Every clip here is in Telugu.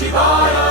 Shivaya.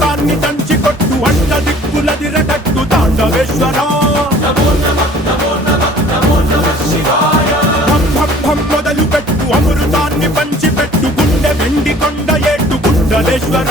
ఢమ్మదరగొట్టు దంచి కొట్టు అంట దిక్కులదిరగట్టు తాండవేశ్వర. భం మొదలు పెట్టు అమృతాన్ని పంచిపెట్టు గుండె వెండి కొండ ఏట్టు గుండలేశ్వర.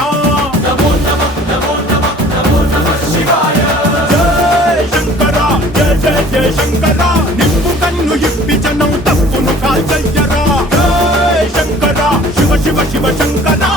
జై శంకర జయ జయ జయ శంకర నిప్పు కన్ను ఇప్పి జనం తప్పును కాల్చయ్యరా. జై శంకర శివ శివ శివ శంకరా.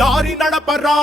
தாரி நடப்பறா.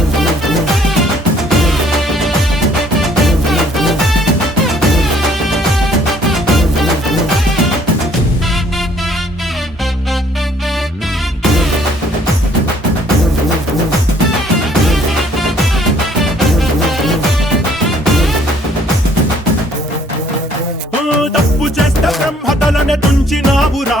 బ్రహ్మతలనే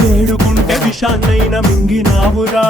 వేడుకుంటే విషాన్నైన మింగినావురా.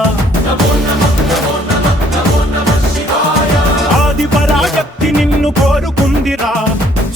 ఆది పరాశక్తి నిన్ను కోరుకుందిరా.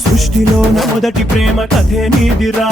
సృష్టిలోన మొదటి ప్రేమ కథే నీదిరా.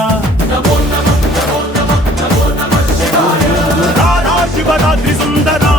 రారా శివరాత్రి సుందరా.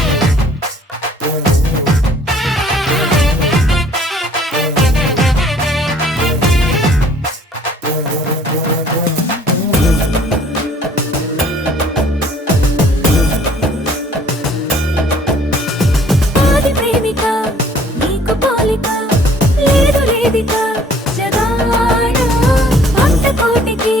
ಊಟಕ್ಕೆ